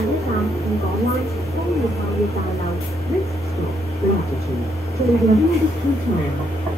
下一站，半島灣商業購物大樓。呢度對住前，最遠的市場。